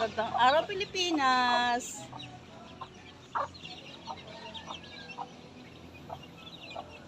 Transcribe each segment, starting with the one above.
Magandang araw Pilipinas!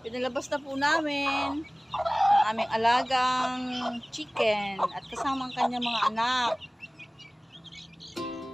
Pinalabas na po namin ang aming alagang chicken at kasama ang kanyang mga anak.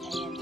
Ayan.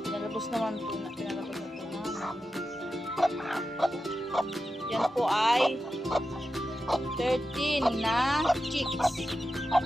Pinalabas naman po na pinalabas na po namin. Yan po ay 13 na chicks.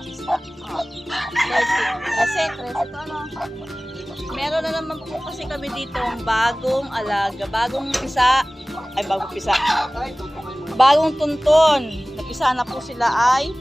Chicks na. Oh. 13. 13. 13 to ano? Meron na naman po kasi kami dito ang bagong alaga. Bagong pisa. Ay, bagong pisa. Bagong tunton. Napisa na po sila ay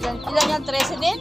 ilan, ilan yan? 13 din?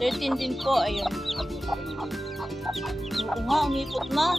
13 din po. Ayun. Oo nga, umipot na.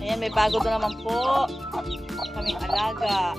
Ayan, may bago na naman po. Kaming alaga.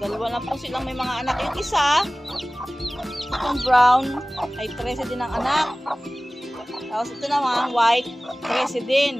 Dalawa na po silang may mga anak. Yung isa, itong brown, ay 13 din ang anak. Tapos ito naman, white, 13 din.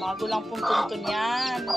Bago lang pong tuntun yan.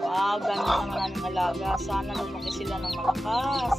Wow, gano'n naman naming alaga. Sana lumaki sila ng malakas.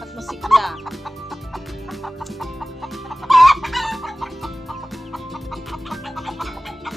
At masigla.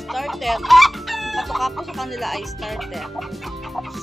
Starter. Patuka po sa kanila ay starter.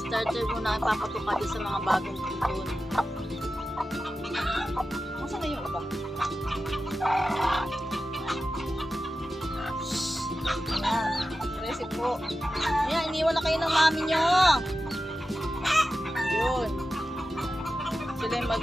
Starter muna ang papatuka din sa mga bagong tuntun. Nasaan na yung iba? Ayan. Presi po. Ayan, iniwan na kayo ng mami nyo. Yun. Sila yung mag...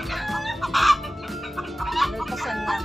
Nagpasan na.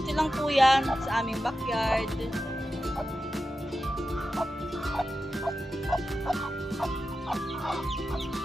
Ito lang po yan sa aming backyard.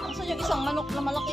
Nasaan yung isang manok na malaki?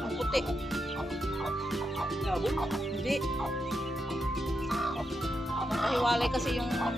Ang puti. Hindi. Nakahiwalay kasi yung mga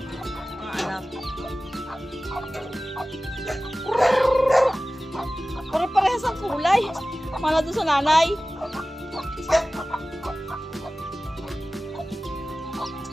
anak. Pero parehas ang kulay. Mana doon sa nanay.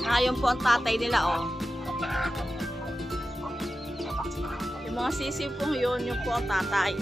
Ayon po ang tatay nila, oh. Yung mga sisiw po yun, yung po ang tatay.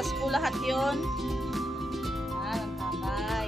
Texas po lahat yun. Ayan, ang tatay.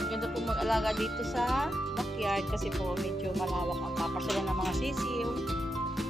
Maganda po mag-alaga dito sa backyard kasi po medyo malawak ang papasyalan ng mga sisiw.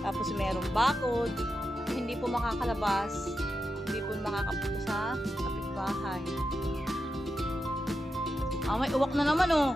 Tapos merong bakod. Hindi po makakalabas. Hindi po makakapunta sa kapitbahay. Ah, may uwak na naman oh.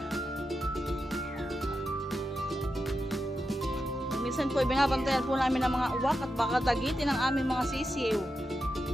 Minsan po, binabantayan po namin ng mga uwak at baka dagitin ang aming mga sisiw.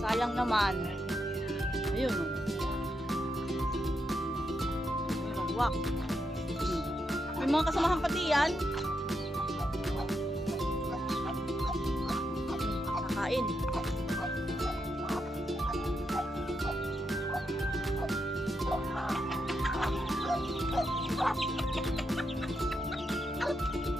Sayang naman. Ayun oh. Ayun, uwak. May mga kasamahan pati yan.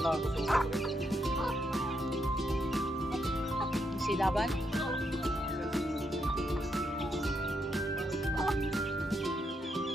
Kakain. Silaban.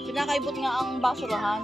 Pinakaibot nga ang basurahan.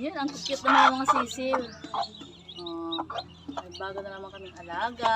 Ayan, ang cute naman ng mga sisiw. Oh, may bago na naman kaming alaga.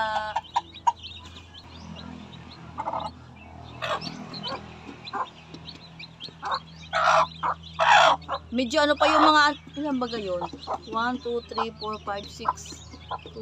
Medyo ano pa yung mga, ilan ba yun? 1, 2, 3, 4, 5, 6,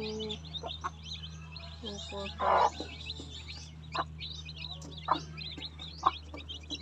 2, 2, 4, 5,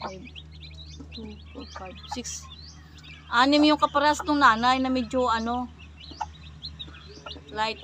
5, 2, 4, 5, 6. Anim yung kaparas ng nanay na medyo ano, light.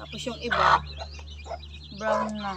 Tapos yung iba, brown na.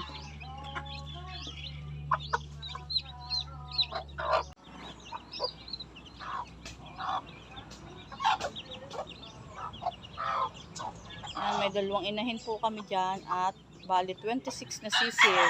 Ayan, may dalawang inahin po kami dyan at bali 26 na sisil.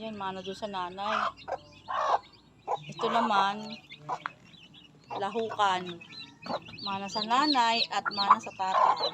Yan, mana doon sa nanay. Ito naman, lahukan. Mana sa nanay at mana sa tatay.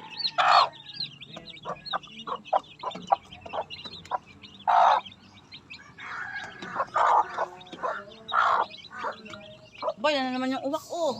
Boy, na naman yung uwak, oh.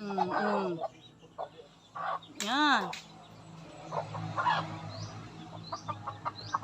Mm, mm. Yan.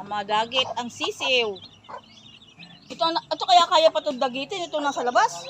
Ang mga dagit, ang sisiw. Ito, ang- ito kaya kaya pa itong dagitin? Ito nasa labas?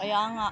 Kaya nga.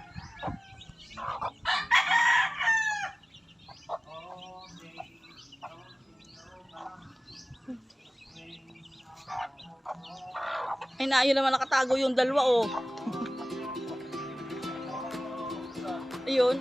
Ay na, yun naman nakatago yung dalawa oh. Ayun.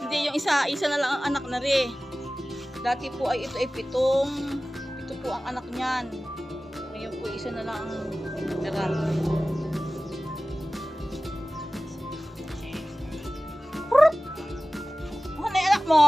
Hindi, yung isa, isa na lang ang anak na rin. Dati po ay ito ay pitong, ito po ang anak niyan. Ngayon po isa na lang ang meron. Ano na anak mo?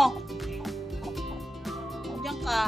Diyan ka.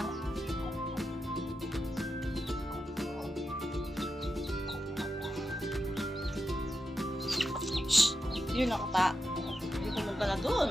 Shh! Yun nakata. Hindi pumunta na dun.